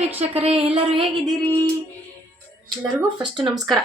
ವೀಕ್ಷಕರೇ, ಎಲ್ಲರೂ ಹೇಗಿದ್ದೀರಿ? ಎಲ್ಲರಿಗೂ ಫಸ್ಟ್ ನಮಸ್ಕಾರ.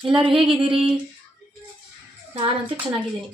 ಎಲ್ಲರೂ ಹೇಗಿದ್ದೀರಿ? ನಾನಂತೂ ಚೆನ್ನಾಗಿದ್ದೀನಿ.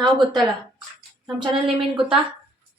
ನಾವು ಗೊತ್ತಲ್ಲ, ನಮ್ಮ ಚಾನಲ್ ನೇಮ್ ಏನು ಗೊತ್ತಾ?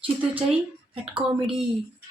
Chittu chai at comedy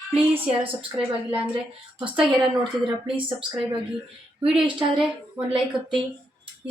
please ಯಾರು ಸಬ್ಸ್ಕ್ರೈಬ್ ಆಗಿಲ್ಲ ಅಂದರೆ ಹೊಸ್ದಾಗಿ ಯಾರು ನೋಡ್ತಿದ್ದೀರಾ ಪ್ಲೀಸ್ ಸಬ್ಸ್ಕ್ರೈಬ್ ಆಗಿ. ವಿಡಿಯೋ ಇಷ್ಟ ಆದರೆ ಒಂದು ಲೈಕ್ ಒತ್ತಿ.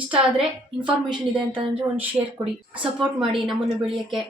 ಇಷ್ಟ ಆದರೆ ಇನ್ಫಾರ್ಮೇಷನ್ ಇದೆ ಅಂತ ಅಂದರೆ ಒಂದು ಶೇರ್ ಕೊಡಿ. ಸಪೋರ್ಟ್ ಮಾಡಿ ನಮ್ಮನ್ನು ಬೆಳೆಯೋಕ್ಕೆ.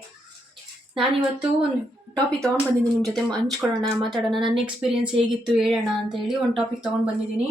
ನಾನಿವತ್ತು ಒಂದು ಟಾಪಿಕ್ ತೊಗೊಂಡು ಬಂದಿದ್ದೀನಿ ನಿಮ್ಮ ಜೊತೆ ಹಂಚ್ಕೊಳ್ಳೋಣ, ಮಾತಾಡೋಣ, ನನ್ನ ಎಕ್ಸ್ಪೀರಿಯನ್ಸ್ ಹೇಗಿತ್ತು ಹೇಳೋಣ ಅಂತ ಹೇಳಿ ಒಂದು ಟಾಪಿಕ್ ತೊಗೊಂಡು ಬಂದಿದ್ದೀನಿ.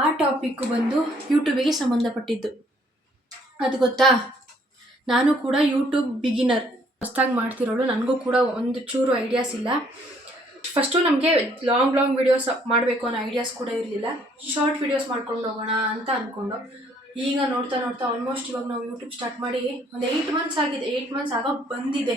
ಆ ಟಾಪಿಕ್ಕು ಬಂದು ಯೂಟ್ಯೂಬಿಗೆ ಸಂಬಂಧಪಟ್ಟಿದ್ದು. ಅದು ಗೊತ್ತಾ? ನಾನು ಕೂಡ ಯೂಟ್ಯೂಬ್ ಬಿಗಿನರ್ ಹೊಸ್ದಾಗಿ ಮಾಡ್ತಿರೋಳು, ನನಗೂ ಕೂಡ ಒಂದು ಚೂರು ಐಡಿಯಾಸ್ ಇಲ್ಲ. ಫಸ್ಟು ನಮಗೆ ಲಾಂಗ್ ಲಾಂಗ್ ವೀಡಿಯೋಸ್ ಮಾಡಬೇಕು ಅನ್ನೋ ಐಡಿಯಾಸ್ ಕೂಡ ಇರಲಿಲ್ಲ. ಶಾರ್ಟ್ ವೀಡಿಯೋಸ್ ಮಾಡ್ಕೊಂಡು ಹೋಗೋಣ ಅಂತ ಅಂದ್ಕೊಂಡು ಈಗ ನೋಡ್ತಾ ನೋಡ್ತಾ ಆಲ್ಮೋಸ್ಟ್ ಇವಾಗ ನಾವು ಯೂಟ್ಯೂಬ್ ಸ್ಟಾರ್ಟ್ ಮಾಡಿ ಒಂದು ಏಯ್ಟ್ ಮಂತ್ಸ್ ಆಗಿದೆ. ಏಯ್ಟ್ ಮಂತ್ಸ್ ಆಗ ಬಂದಿದೆ.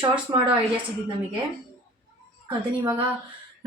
ಶಾರ್ಟ್ಸ್ ಮಾಡೋ ಐಡಿಯಾಸ್ ಇದ್ದಿದ್ದು ನಮಗೆ. ಅದನ್ನ ಇವಾಗ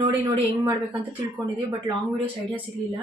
ನೋಡಿ ನೋಡಿ ಹೆಂಗೆ ಮಾಡಬೇಕಂತ ತಿಳ್ಕೊಂಡಿದ್ದೀವಿ ಬಟ್ ಲಾಂಗ್ ವೀಡಿಯೋಸ್ ಐಡಿಯಾ ಸಿಗಲಿಲ್ಲ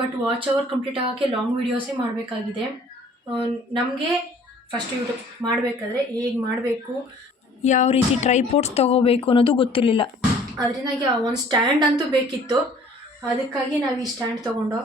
ಬಟ್ ವಾಚ್ ಅವರ್ ಕಂಪ್ಲೀಟ್ ಆಗೋಕ್ಕೆ ಲಾಂಗ್ ವೀಡಿಯೋಸೇ ಮಾಡಬೇಕಾಗಿದೆ. ನಮಗೆ ಫಸ್ಟ್ ಯೂಟ್ಯೂಬ್ ಮಾಡಬೇಕಾದ್ರೆ ಹೇಗೆ ಮಾಡಬೇಕು, ಯಾವ ರೀತಿ ಟ್ರೈಪೋರ್ಟ್ಸ್ ತೊಗೋಬೇಕು ಅನ್ನೋದು ಗೊತ್ತಿರಲಿಲ್ಲ. ಅದರಿಂದಾಗಿ ಒಂದು ಸ್ಟ್ಯಾಂಡ್ ಅಂತೂ ಬೇಕಿತ್ತು. ಅದಕ್ಕಾಗಿ ನಾವು ಈ ಸ್ಟ್ಯಾಂಡ್ ತೊಗೊಂಡು.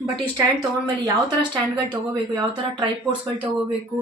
ಬಟ್ ಈ ಸ್ಟ್ಯಾಂಡ್ ತೊಗೊಂಡ್ಮೇಲೆ ಯಾವ ಥರ ಸ್ಟ್ಯಾಂಡ್ಗಳು ತೊಗೋಬೇಕು, ಯಾವ ಥರ ಟ್ರೈಪೋರ್ಟ್ಸ್ಗಳು ತೊಗೋಬೇಕು,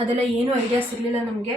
ಅದೆಲ್ಲ ಏನೂ ಐಡಿಯಾಸ್ ಇರಲಿಲ್ಲ ನಮಗೆ.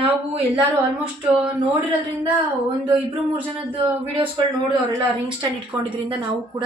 ನಾವು ಎಲ್ಲರೂ ಆಲ್ಮೋಸ್ಟ್ ನೋಡಿರೋದ್ರಿಂದ ಒಂದು ಇಬ್ಬರು ಮೂರು ಜನದ ವೀಡಿಯೋಸ್ಗಳು ನೋಡಿದವರೆಲ್ಲ ರಿಂಗ್ ಸ್ಟ್ಯಾಂಡ್ ಇಟ್ಕೊಂಡಿದ್ರಿಂದ ನಾವು ಕೂಡ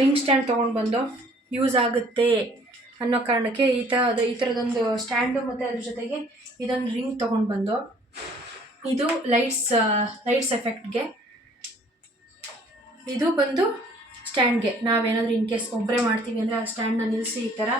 ರಿಂಗ್ ಸ್ಟ್ಯಾಂಡ್ ತೊಗೊಂಡು ಬಂದು ಯೂಸ್ ಆಗುತ್ತೆ ಅನ್ನೋ ಕಾರಣಕ್ಕೆ ಈ ಥರದ ಈ ಥರದೊಂದು ಸ್ಟ್ಯಾಂಡು ಮತ್ತು ಅದ್ರ ಜೊತೆಗೆ ಇದೊಂದು ರಿಂಗ್ ತೊಗೊಂಡು ಬಂದು ಇದು ಲೈಟ್ಸ್ ಲೈಟ್ಸ್ ಎಫೆಕ್ಟ್ಗೆ ಇದು ಬಂದು ಸ್ಟ್ಯಾಂಡ್ಗೆ ನಾವೇನಾದರೂ ಇನ್ ಕೇಸ್ ಒಬ್ಬರೇ ಮಾಡ್ತೀವಿ ಅಂದರೆ ಆ ಸ್ಟ್ಯಾಂಡನ್ನ ನಿಲ್ಲಿಸಿ ಈ ಥರ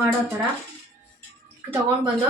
ಮಾಡೋ ಥರ ತೊಗೊಂಡು ಬಂದು,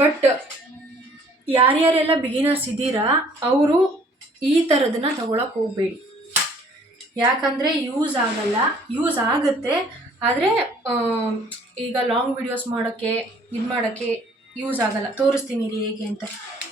ಬಟ್ ಯಾರ್ಯಾರೆಲ್ಲ ಬಿಗಿನರ್ಸ್ ಇದ್ದೀರಾ, ಅವರು ಈ ಥರದನ್ನ ತೊಗೊಳಕ್ಕೆ ಹೋಗಬೇಡಿ. ಯಾಕಂದರೆ ಯೂಸ್ ಆಗಲ್ಲ, ಯೂಸ್ ಆಗುತ್ತೆ, ಆದರೆ ಈಗ ಲಾಂಗ್ ವಿಡಿಯೋಸ್ ಮಾಡೋಕ್ಕೆ ಇದು ಮಾಡೋಕ್ಕೆ ಯೂಸ್ ಆಗಲ್ಲ. ತೋರಿಸ್ತೀನಿ ರೀ ಹೇಗೆ ಅಂತ.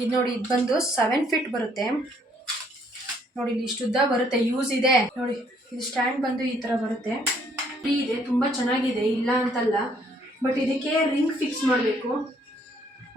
ಇದು ನೋಡಿ, ಇದು ಬಂದು ಸೆವೆನ್ ಫಿಟ್ ಬರುತ್ತೆ. ನೋಡಿ, ಇಲ್ಲಿ ಉದ್ದ ಬರುತ್ತೆ ಯೂಸ್ ಇದೆ. ನೋಡಿ ಇದು ಸ್ಟ್ಯಾಂಡ್ ಬಂದು ಈ ಥರ ಬರುತ್ತೆ. ಫ್ರೀ ಇದೆ, ತುಂಬ ಚೆನ್ನಾಗಿದೆ, ಇಲ್ಲ ಅಂತಲ್ಲ. ಬಟ್ ಇದಕ್ಕೆ ರಿಂಗ್ ಫಿಕ್ಸ್ ಮಾಡಬೇಕು.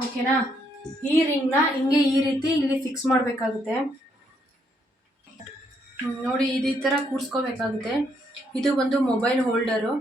ಓಕೆನಾ ಈ ರಿಂಗ್ನ ಹಿಂಗೆ ಈ ರೀತಿ ಇಲ್ಲಿ ಫಿಕ್ಸ್ ಮಾಡಬೇಕಾಗುತ್ತೆ. ನೋಡಿ, ಇದು ಈ ಥರ ಕೂರಿಸ್ಕೋಬೇಕಾಗುತ್ತೆ. ಇದು ಬಂದು ಮೊಬೈಲ್ ಹೋಲ್ಡರು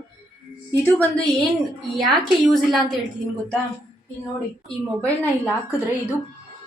ಇದು ಬಂದು ಏನು, ಯಾಕೆ ಯೂಸ್ ಇಲ್ಲ ಅಂತ ಹೇಳ್ತಿದ್ದೀನಿ ಗೊತ್ತಾ? ಇಲ್ಲಿ ನೋಡಿ, ಈ ಮೊಬೈಲ್ನ ಇಲ್ಲಿ ಹಾಕಿದ್ರೆ ಇದು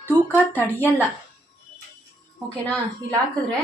ತೂಕ ತಡೆಯಲ್ಲ. ಓಕೆನಾ? ಇಲ್ಲಿ ಹಾಕಿದ್ರೆ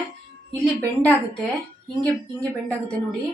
ಇಲ್ಲಿ ಬೆಂಡ್ ಆಗುತ್ತೆ. ಹಿಂಗೆ ಹಿಂಗೆ ಬೆಂಡ್ ಆಗುತ್ತೆ ನೋಡಿ.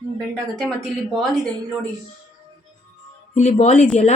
ಹಿಂಗೆ ಬೆಂಡ್ ಆಗುತ್ತೆ. ಮತ್ತು ಇಲ್ಲಿ ಬಾಲ್ ಇದೆ. ಇಲ್ಲಿ ನೋಡಿ. ಇಲ್ಲಿ ಬಾಲ್ ಇದೆಯಲ್ಲ?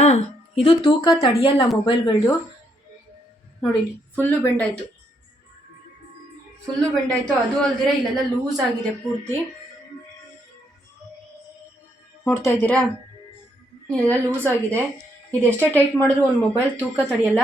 ಇದು ತೂಕ ತಡೆಯಲ್ಲ ಮೊಬೈಲ್ಗಳು ನೋಡಿ, ಇಲ್ಲಿ ಫುಲ್ಲು ಬೆಂಡ್ ಆಯಿತು. ಫುಲ್ಲು ಬೆಂಡ್ ಆಯಿತು. ಅದು ಅಲ್ದಿರ ಇಲ್ಲೆಲ್ಲ ಲೂಸ್ ಆಗಿದೆ ಪೂರ್ತಿ. ನೋಡ್ತಾ ಇದ್ದೀರಾ? ಇಲ್ಲೆಲ್ಲ ಲೂಸ್ ಆಗಿದೆ. ಇದೆಷ್ಟೇ ಟೈಟ್ ಮಾಡಿದ್ರು ಒಂದು ಮೊಬೈಲ್ ತೂಕ ತಡೆಯಲ್ಲ.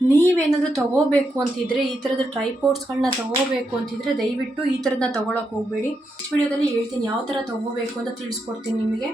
ನೀವೇನಾದರೂ ತಗೋಬೇಕು ಅಂತಿದ್ರೆ ಈ ಥರದ ಟ್ರೈಪೋರ್ಟ್ಸ್ಗಳನ್ನ ತಗೋಬೇಕು ಅಂತಿದ್ರೆ ದಯವಿಟ್ಟು ಈ ಥರದನ್ನ ತೊಗೊಳಕ್ಕೆ ಹೋಗಬೇಡಿ. ನೆಕ್ಸ್ಟ್ ವಿಡಿಯೋದಲ್ಲಿ ಹೇಳ್ತೀನಿ ಯಾವ ಥರ ತೊಗೋಬೇಕು ಅಂತ ತಿಳಿಸ್ಕೊಡ್ತೀನಿ ನಿಮಗೆ.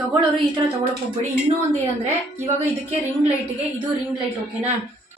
ತಗೊಳ್ಳೋರು ಈ ಥರ ತೊಗೊಳಕ್ಕೆ ಹೋಗಬೇಡಿ. ಇನ್ನೂ ಒಂದು ಏನಂದರೆ ಇವಾಗ ಇದಕ್ಕೆ ರಿಂಗ್ ಲೈಟಿಗೆ ಇದು ರಿಂಗ್ ಲೈಟ್ ಓಕೆನಾ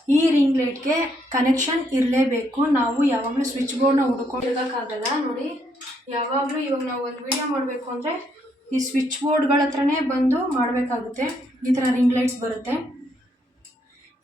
ಈ ರಿಂಗ್ ಲೈಟ್ಗೆ ಕನೆಕ್ಷನ್ ಇರಲೇಬೇಕು. ನಾವು ಯಾವಾಗಲೂ ಸ್ವಿಚ್ ಬೋರ್ಡ್ನ ಹುಡ್ಕೊಂಡಿರೋಕ್ಕಾಗಲ್ಲ. ನೋಡಿ, ಯಾವಾಗಲೂ ಇವಾಗ ನಾವು ಒಂದು ವಿಡಿಯೋ ಮಾಡಬೇಕು ಅಂದರೆ ಈ ಸ್ವಿಚ್ ಬೋರ್ಡ್ಗಳ ಹತ್ರನೇ ಬಂದು ಮಾಡಬೇಕಾಗುತ್ತೆ. ಈ ಥರ ರಿಂಗ್ ಲೈಟ್ಸ್ ಬರುತ್ತೆ.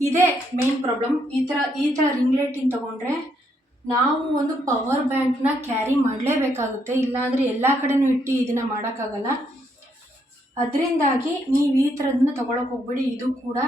ಇದೇ ಮೇನ್ ಪ್ರಾಬ್ಲಮ್ ಈ ಥರ ಈ ಥರ ರಿಂಗ್ ಲೈಟಿಂಗ್ ತೊಗೊಂಡ್ರೆ ನಾವು ಒಂದು ಪವರ್ ಬ್ಯಾಂಕ್ನ ಕ್ಯಾರಿ ಮಾಡಲೇಬೇಕಾಗುತ್ತೆ. ಇಲ್ಲಾಂದರೆ ಎಲ್ಲ ಕಡೆನೂ ಇಟ್ಟು ಇದನ್ನು ಮಾಡೋಕ್ಕಾಗಲ್ಲ. ಅದರಿಂದಾಗಿ ನೀವು ಈ ಥರದನ್ನ ತೊಗೊಳಕ್ಕೆ ಹೋಗ್ಬೇಡಿ. ಇದು ಕೂಡ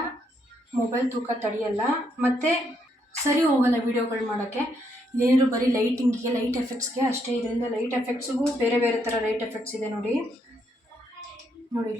ಮೊಬೈಲ್ ತೂಕ ತಡೆಯಲ್ಲ. ಮತ್ತು ಸರಿ ಹೋಗಲ್ಲ ವೀಡಿಯೋಗಳು ಮಾಡೋಕ್ಕೆ. ಇದೇನಾದ್ರು ಬರೀ ಲೈಟಿಂಗಿಗೆ ಲೈಟ್ ಎಫೆಕ್ಟ್ಸ್ಗೆ ಅಷ್ಟೇ. ಇದರಿಂದ ಲೈಟ್ ಎಫೆಕ್ಟ್ಸ್ಗೂ ಬೇರೆ ಬೇರೆ ಥರ ಲೈಟ್ ಎಫೆಕ್ಟ್ಸ್ ಇದೆ ನೋಡಿ. ನೋಡಿ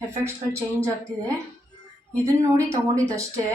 ಎಫೆಕ್ಟ್ಸ್ಗಳು ಚೇಂಜ್ ಆಗ್ತಿದೆ. ಇದನ್ನ ನೋಡಿ ತೊಗೊಂಡಿದ್ದಷ್ಟೇ.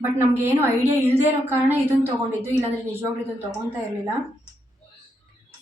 ಬಟ್ ನಮ್ಗೆ ಏನು ಐಡಿಯಾ ಇಲ್ಲದೆ ಇರೋ ಕಾರಣ ಇದನ್ನು ತೊಗೊಂಡಿದ್ದು. ಇಲ್ಲಾಂದರೆ ನಿಜವಾಗ್ಲೂ ಇದನ್ನು ತೊಗೊತಾ ಇರಲಿಲ್ಲ.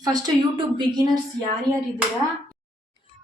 ಫಸ್ಟು ಯೂಟ್ಯೂಬ್ ಬಿಗಿನರ್ಸ್ ಯಾರ್ಯಾರಿದ್ದೀರಾ?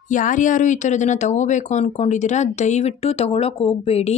ಯಾರ್ಯಾರು ಈ ಥರದನ್ನು ತಗೋಬೇಕು ಅಂದ್ಕೊಂಡಿದ್ದೀರಾ ದಯವಿಟ್ಟು ತಗೊಳಕ್ಕೆ ಹೋಗಬೇಡಿ.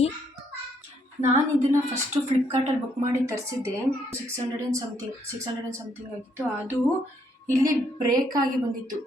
ನಾನು ಇದನ್ನು ಫಸ್ಟು ಫ್ಲಿಪ್ಕಾರ್ಟಲ್ಲಿ ಬುಕ್ ಮಾಡಿ ತರಿಸಿದ್ದೆ. Six hundred and something six hundred and something ಆಗಿತ್ತು. ಅದು ಇಲ್ಲಿ ಬ್ರೇಕ್ ಆಗಿ ಬಂದಿತ್ತು.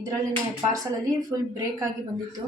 ಇದರಲ್ಲೇ ಪಾರ್ಸಲಲ್ಲಿ ಫುಲ್ ಬ್ರೇಕ್ ಆಗಿ ಬಂದಿತ್ತು.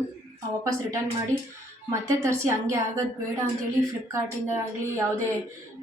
ವಾಪಸ್ ರಿಟರ್ನ್ ಮಾಡಿ ಮತ್ತೆ ತರಿಸಿ ಹಂಗೆ ಆಗೋದು ಬೇಡ ಅಂಥೇಳಿ ಫ್ಲಿಪ್ಕಾರ್ಟಿಂದ ಆಗಲಿ, ಯಾವುದೇ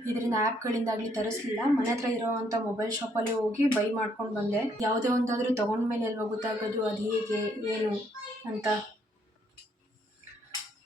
ಇದರಿಂದ ಆ್ಯಪ್ಗಳಿಂದ ಆಗಲಿ ತರಿಸ್ಲಿಲ್ಲ. ಮನೆ ಹತ್ರ ಇರೋವಂಥ ಮೊಬೈಲ್ ಶಾಪಲ್ಲೇ ಹೋಗಿ ಬೈ ಮಾಡ್ಕೊಂಡು ಬಂದೆ. ಯಾವುದೇ ಒಂದಾದರೂ ತೊಗೊಂಡ್ಮೇಲೆ ಅಲ್ವಾ ಗೊತ್ತಾಗೋದು ಅದು ಹೇಗೆ, ಏನು ಅಂತ.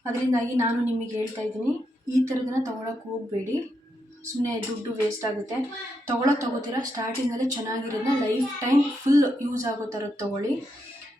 ಅದರಿಂದಾಗಿ ನಾನು ನಿಮಗೆ ಹೇಳ್ತಾ ಇದ್ದೀನಿ, ಈ ಥರದನ್ನ ತೊಗೊಳಕ್ಕೆ ಹೋಗಬೇಡಿ. ಸುಮ್ಮನೆ ದುಡ್ಡು ವೇಸ್ಟ್ ಆಗುತ್ತೆ. ತೊಗೊಳೋ ತೊಗೋತೀರ? ಸ್ಟಾರ್ಟಿಂಗಲ್ಲೇ ಚೆನ್ನಾಗಿರೋದನ್ನ ಲೈಫ್ ಟೈಮ್ ಫುಲ್ ಯೂಸ್ ಆಗೋ ಥರದ್ದು ತೊಗೊಳ್ಳಿ.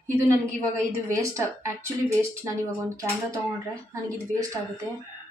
ಇದು ನನಗೆ ಇವಾಗ ಇದು ವೇಸ್ಟ್ ಆ್ಯಕ್ಚುಲಿ ವೇಸ್ಟ್ ನಾನು ಇವಾಗ ಒಂದು ಕ್ಯಾಮ್ರಾ ತೊಗೊಂಡ್ರೆ ನನಗಿದು ವೇಸ್ಟ್ ಆಗುತ್ತೆ.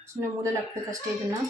ಸುಮ್ಮನೆ ಮೂಲಲ್ಲಿ ಹಾಕ್ಬೇಕಷ್ಟೇ ಇದನ್ನು.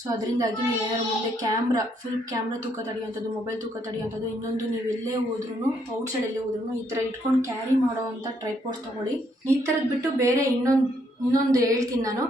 ಸೊ ಅದರಿಂದಾಗಿ ನೀವೇನಾದ್ರು ಮುಂದೆ ಕ್ಯಾಮ್ರಾ ಫುಲ್ ಕ್ಯಾಮ್ರಾ ತೂಕ ತಡೆಯುವಂಥದ್ದು ಮೊಬೈಲ್ ತೂಕ ತಡೆಯುವಂಥದ್ದು, ಇನ್ನೊಂದು ನೀವು ಎಲ್ಲೇ ಹೋದ್ರೂ ಔಟ್ಸೈಡ್ ಎಲ್ಲೇ ಹೋದ್ರೂ ಈ ಥರ ಇಟ್ಕೊಂಡು ಕ್ಯಾರಿ ಮಾಡೋವಂಥ ಟ್ರೈಪೋರ್ಸ್ ತೊಗೊಳ್ಳಿ. ಈ ಥರದ್ದು ಬಿಟ್ಟು ಬೇರೆ ಇನ್ನೊಂದು ಇನ್ನೊಂದು ಹೇಳ್ತೀನಿ ನಾನು.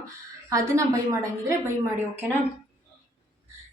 ಅದನ್ನು ಬೈ ಮಾಡೋಂಗಿದ್ರೆ ಬೈ ಮಾಡಿ ಓಕೆನಾ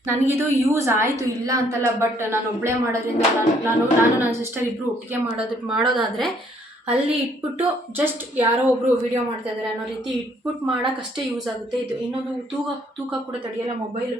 ನನಗಿದು ಯೂಸ್ ಆಯಿತು ಇಲ್ಲ ಅಂತಲ್ಲ ಬಟ್ ನಾನು ಒಬ್ಬಳೇ ಮಾಡೋದ್ರಿಂದ ನಾನು ನಾನು ನಾನು ನನ್ನ ಸಿಸ್ಟರ್ ಇಬ್ಬರು ಒಟ್ಟಿಗೆ ಮಾಡೋದು, ಮಾಡೋದಾದರೆ ಅಲ್ಲಿ ಇಟ್ಬಿಟ್ಟು ಜಸ್ಟ್ ಯಾರೋ ಒಬ್ಬರು ವೀಡಿಯೋ ಮಾಡ್ತಾ ಇದ್ದಾರೆ ಅನ್ನೋ ರೀತಿ ಇಟ್ಬಿಟ್ಟು ಮಾಡೋಕ್ಕಷ್ಟೇ ಯೂಸ್ ಆಗುತ್ತೆ. ಇದು ಇನ್ನೊಂದು ತೂಕ ತೂಕ ಕೂಡ ತಡೆಯಲ್ಲ ಮೊಬೈಲ್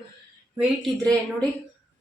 ವೆಯ್ಟ್ ಇದ್ದರೆ ನೋಡಿ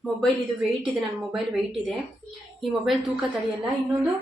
ಮೊಬೈಲ್ ಇದು ವೆಯ್ಟ್ ಇದೆ, ನನ್ನ ಮೊಬೈಲ್ ವೆಯ್ಟ್ ಇದೆ. ಈ ಮೊಬೈಲ್ ತೂಕ ತಡೆಯಲ್ಲ. ಇನ್ನೊಂದು,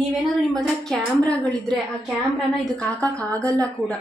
ನೀವೇನಾದರೂ ನಿಮ್ಮ ಹತ್ರ ಕ್ಯಾಮ್ರಾಗಳಿದ್ರೆ ಆ ಕ್ಯಾಮ್ರಾನ ಇದಕ್ಕೆ ಹಾಕೋಕ್ಕಾಗಲ್ಲ ಕೂಡ.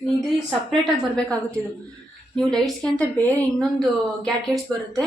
ಇದು ಸಪ್ರೇಟಾಗಿ ಬರಬೇಕಾಗುತ್ತೆ ಇದು. ನೀವು ಲೈಟ್ಸ್ಗೆ ಅಂತ ಬೇರೆ ಇನ್ನೊಂದು ಗ್ಯಾಡ್ಗೆಟ್ಸ್ ಬರುತ್ತೆ,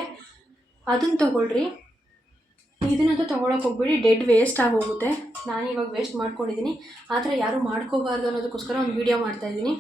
ಅದನ್ನು ತೊಗೊಳ್ರಿ. ಇದನ್ನಂತೂ ತೊಗೊಳಕ್ಕೆ ಹೋಗ್ಬಿಡಿ ಡೆಡ್ ವೇಸ್ಟ್ ಆಗೋಗುತ್ತೆ. ನಾನು ಇವಾಗ ವೇಸ್ಟ್ ಮಾಡ್ಕೊಂಡಿದ್ದೀನಿ ಆ ಥರ ಯಾರೂ ಮಾಡ್ಕೋಬಾರ್ದು ಅನ್ನೋದಕ್ಕೋಸ್ಕರ ಒಂದು ವೀಡಿಯೋ ಮಾಡ್ತಾಯಿದ್ದೀನಿ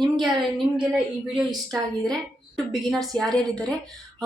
ನಿಮಗೆ, ನಿಮಗೆಲ್ಲ ಈ ವಿಡಿಯೋ ಇಷ್ಟ ಆಗಿದರೆ ಬಿಗಿನರ್ಸ್ ಯಾರ್ಯಾರಿದ್ದಾರೆ,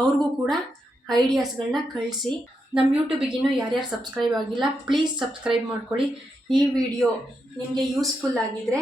ಅವ್ರಿಗೂ ಕೂಡ ಐಡಿಯಾಸ್ಗಳನ್ನ ಕಳಿಸಿ. ನಮ್ಮ ಯೂಟ್ಯೂಬಿಗೆ ಇನ್ನೂ ಯಾರ್ಯಾರು ಸಬ್ಸ್ಕ್ರೈಬ್ ಆಗಿಲ್ಲ ಪ್ಲೀಸ್ ಸಬ್ಸ್ಕ್ರೈಬ್ ಮಾಡ್ಕೊಳ್ಳಿ. ಈ ವಿಡಿಯೋ ನಿಮಗೆ ಯೂಸ್ಫುಲ್ ಆಗಿದ್ದರೆ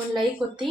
ಒಂದು ಲೈಕ್ ಒತ್ತಿ.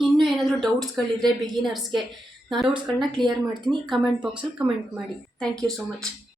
ಇನ್ನೂ ಏನಾದರೂ ಡೌಟ್ಸ್ಗಳಿದ್ರೆ ಬಿಗಿನರ್ಸ್ಗೆ ನಾನು ಡೌಟ್ಸ್ಗಳನ್ನ ಕ್ಲಿಯರ್ ಮಾಡ್ತೀನಿ. ಕಮೆಂಟ್ ಬಾಕ್ಸಲ್ಲಿ ಕಮೆಂಟ್ ಮಾಡಿ. Thank you so much